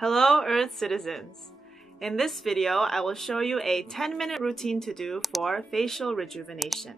Hello Earth citizens! In this video, I will show you a 10 minute routine to do for facial rejuvenation.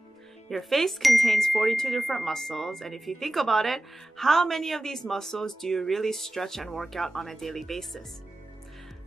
Your face contains 42 different muscles, and if you think about it, how many of these muscles do you really stretch and work out on a daily basis?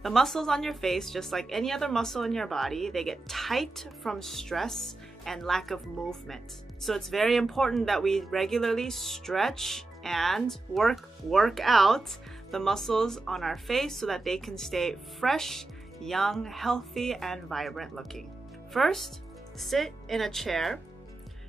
The muscles on your face, just like any other muscle in your body, they get tight from stress and lack of movement. So it's very important that we regularly stretch and work work out the muscles on our face so that they can stay fresh, young, healthy, and vibrant looking. First, sit in a chair.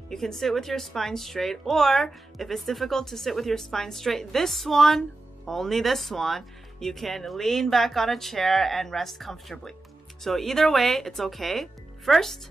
You can sit with your spine straight, or if it's difficult to sit with your spine straight, this one, only this one, you can lean back on a chair and rest comfortably. So either way, it's okay. First,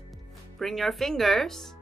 bring your fingers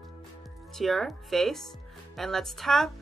to your face and let's tap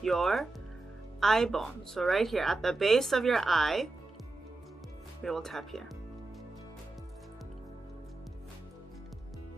your eye bone. So right here at the base of your eye, we will tap here.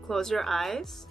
Close your eyes.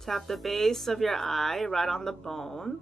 Tap the base of your eye right on the bone.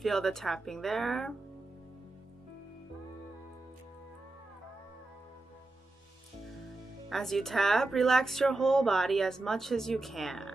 Feel the tapping there. As you tap, relax your whole body as much as you can.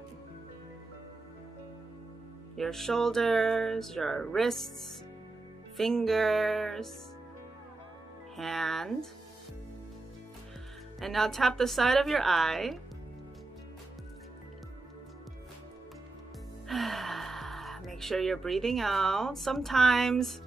Your shoulders, your wrists, fingers, hand. And now tap the side of your eye. Make sure you're breathing out. Sometimes,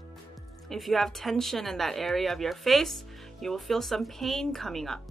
if you have tension in that area of your face, you will feel some pain coming up.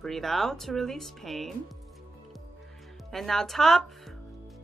Breathe out to release pain. And now top,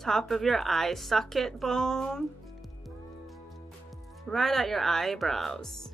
top of your eye socket bone, right at your eyebrows.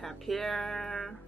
Tap here.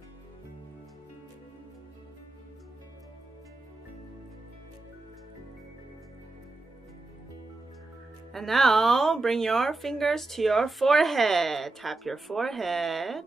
And now bring your fingers to your forehead. Tap your forehead.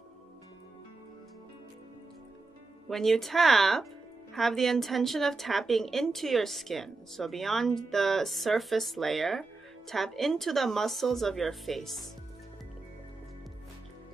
When you tap, have the intention of tapping into your skin. So beyond the surface layer, tap into the muscles of your face.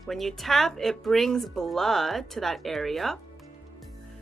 When you tap, it brings blood to that area.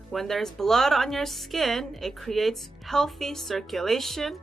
When there's blood on your skin, it creates healthy circulation,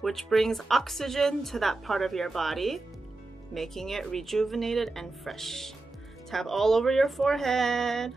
which brings oxygen to that part of your body, making it rejuvenated and fresh. Tap all over your forehead.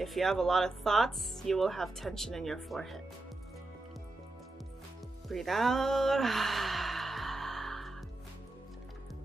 If you have a lot of thoughts, you will have tension in your forehead. Breathe out.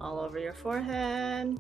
All over your forehead.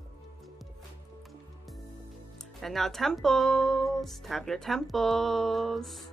And now temples. Tap your temples.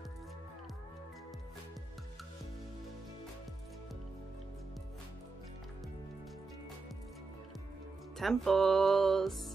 Temples.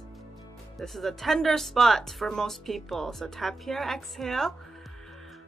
This is a tender spot for most people. So tap here, exhale.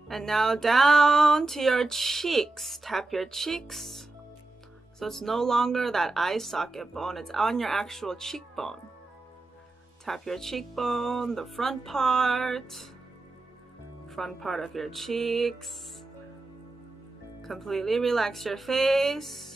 And now down to your cheeks. Tap your cheeks. So it's no longer that eye socket bone, it's on your actual cheekbone. Tap your cheekbone, the front part, front part of your cheeks. Completely relax your face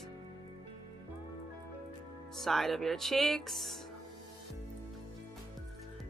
side of your cheeks.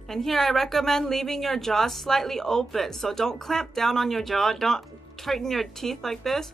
And here I recommend leaving your jaw slightly open. So don't clamp down on your jaw. Don't tighten your teeth like this.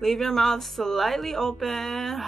Leave your mouth slightly open.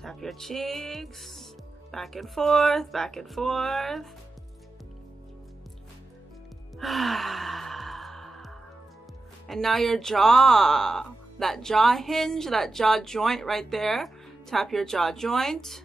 Tap your cheeks. Back and forth, back and forth. And now your jaw, that jaw hinge, that jaw joint right there. Tap your jaw joint,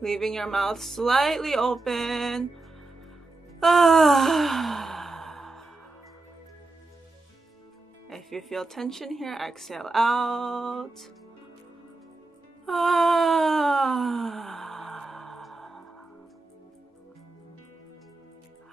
leaving your mouth slightly open. Ah. If you feel tension here, exhale out. Ah.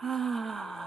Ah.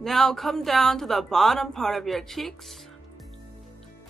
Now come down to the bottom part of your cheeks,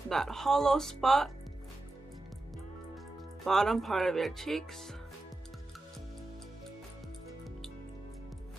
that hollow spot. bottom part of your cheeks.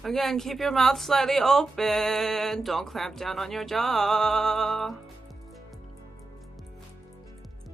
Again, keep your mouth slightly open. Don't clamp down on your jaw.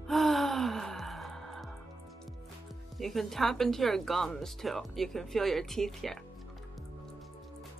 you can tap into your gums too. You can feel your teeth here.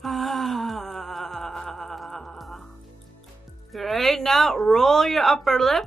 Ah. Great, now roll your upper lip.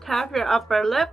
Tap your upper lip.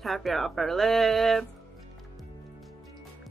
Tap your upper lip.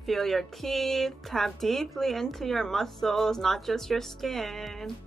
Feel your teeth. Tap deeply into your muscles, not just your skin.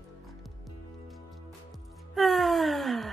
and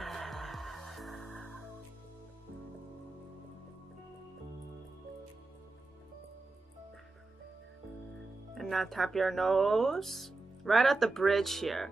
now tap your nose right at the bridge here.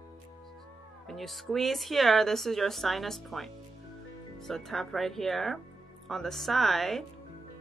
When you squeeze here, this is your sinus point. So tap right here on the side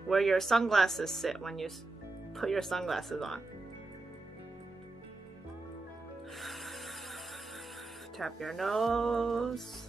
where your sunglasses sit when you put your sunglasses on. Tap your nose.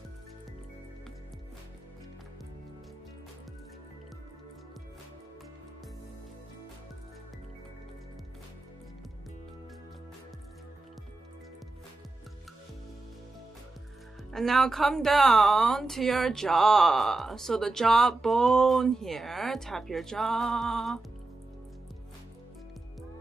And now come down to your jaw. So the jaw bone here, tap your jaw.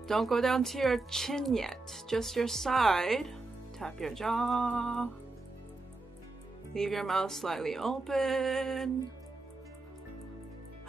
Don't go down to your chin yet, just your side. Tap your jaw. Leave your mouth slightly open.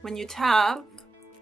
when you tap,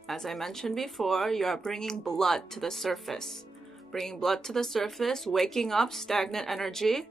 as I mentioned before, you are bringing blood to the surface. Bringing blood to the surface, waking up stagnant energy,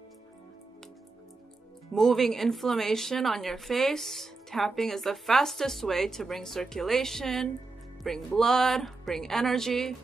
moving inflammation on your face. Tapping is the fastest way to bring circulation, bring blood, bring energy.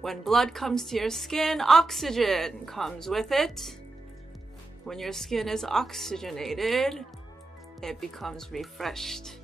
When blood comes to your skin, oxygen comes with it. When your skin is oxygenated, it becomes refreshed,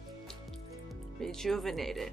rejuvenated.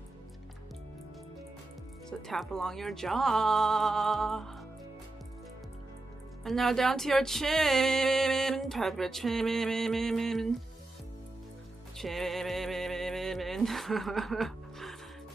So tap along your jaw. And now down to your chin. Tap your chin. Chin.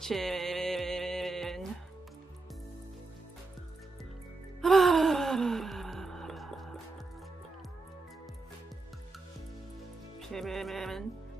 chin.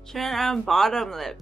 Chin and bottom lip.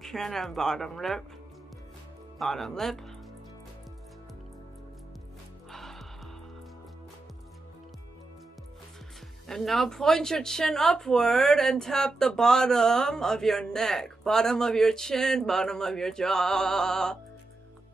Chin and bottom lip. Bottom lip. And now point your chin upward and tap the bottom of your neck. Bottom of your chin, bottom of your jaw.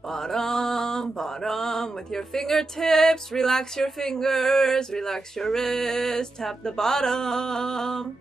Bottom, bottom. With your fingertips, relax your fingers, relax your wrist, tap the bottom.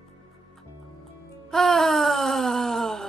Ah.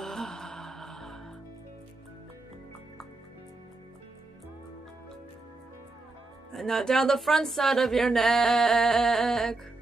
And now down the front side of your neck.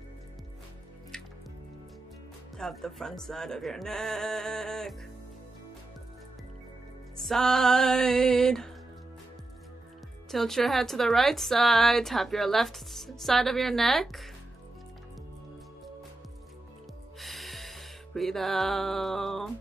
Tap the front side of your neck. Side. Tilt your head to the right side. Tap your left side of your neck. Breathe out.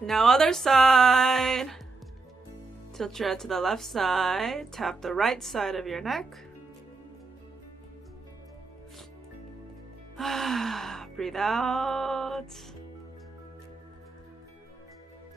Now other side. Tilt your head to the left side. Tap the right side of your neck. Breathe out.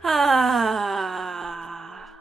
Ah.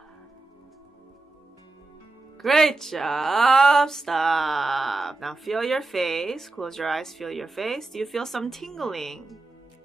Great job. Stop. Now feel your face. Close your eyes. Feel your face. Do you feel some tingling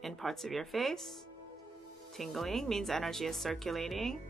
in parts of your face? Tingling means energy is circulating.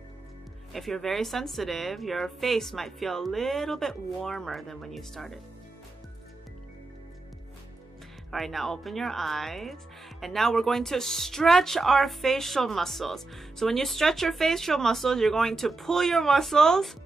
If you're very sensitive, your face might feel a little bit warmer than when you started. All right, now open your eyes. And now we're going to stretch our facial muscles. So when you stretch your facial muscles, you're going to pull your muscles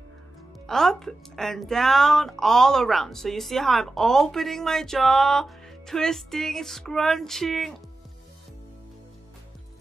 up and down all around. So you see how I'm opening my jaw, twisting, scrunching.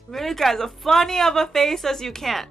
Make as funny of a face as you can.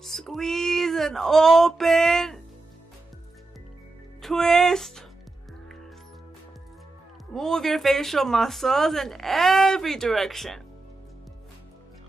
Squeeze and open. twist. Move your facial muscles in every direction.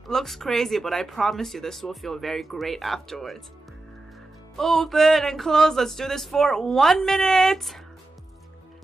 Looks crazy, but I promise you this will feel very great afterwards. Open and close. Let's do this for one minute.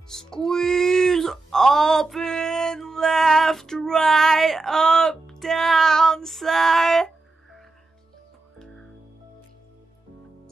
Squeeze, open, left, right, up, down, side.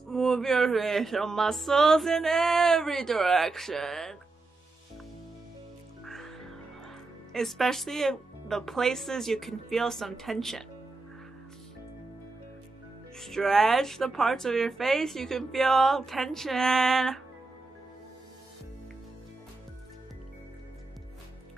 Move your facial muscles in every direction. Especially the places you can feel some tension. Stretch the parts of your face you can feel tension.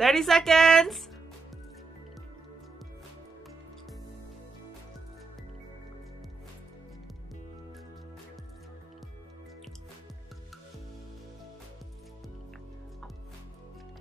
30 seconds.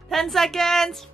Ten seconds.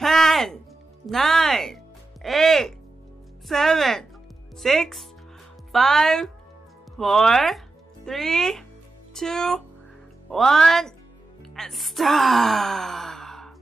Ten, nine, eight, seven, six, five, four, three, two, one, and stop.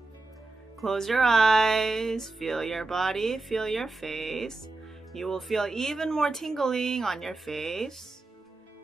Close your eyes, feel your body, feel your face. You will feel even more tingling on your face.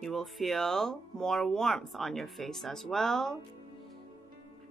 You will feel more warmth on your face as well.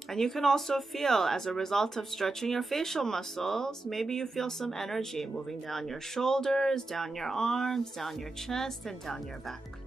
And you can also feel, as a result of stretching your facial muscles, maybe you feel some energy moving down your shoulders, down your arms, down your chest, and down your back.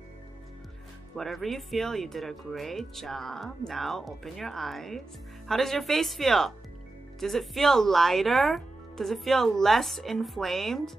Whatever you feel, you did a great job. Now open your eyes. How does your face feel? Does it feel lighter? Does it feel less inflamed?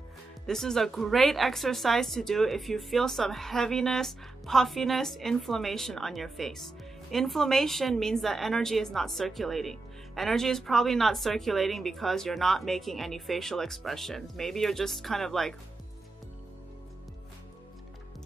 This is a great exercise to do if you feel some heaviness, puffiness, inflammation on your face. Inflammation means that energy is not circulating. Energy is probably not circulating because you're not making any facial expressions. Maybe you're just kind of like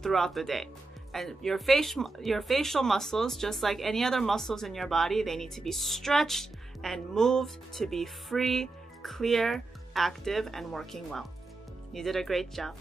throughout the day. And your face your facial muscles, just like any other muscles in your body, they need to be stretched and moved to be free, clear, active, and working well. You did a great job.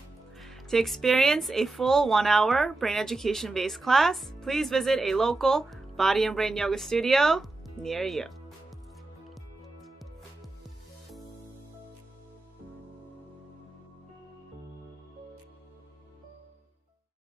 To experience a full one hour brain education based class, please visit a local Body and Brain Yoga studio near you.